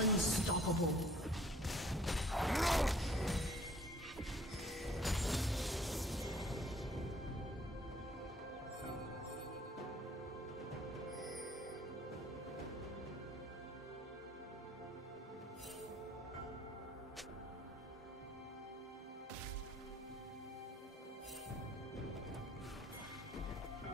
Unstoppable.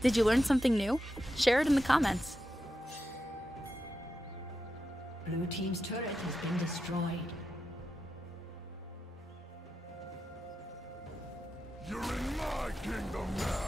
Did you learn something new? Share it in the comments. Blue Team's turret has been destroyed. You're in my kingdom now!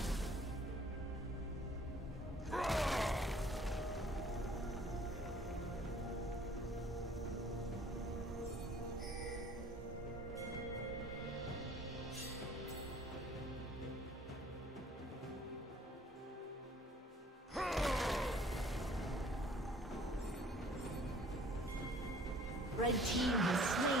Red team has slain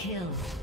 Kill.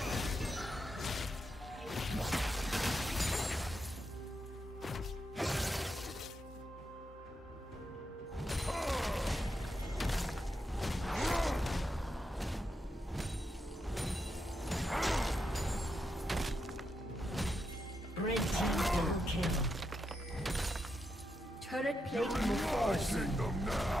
They can move forward. Kingdom now.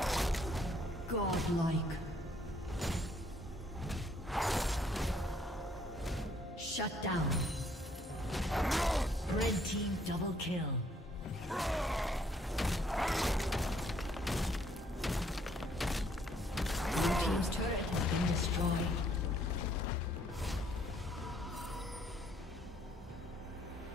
Godlike. Shut down. Red team double kill.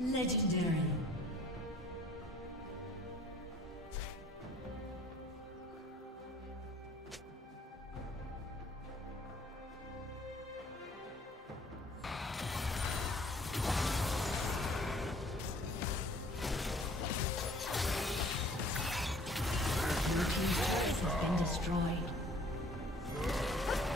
Legendary.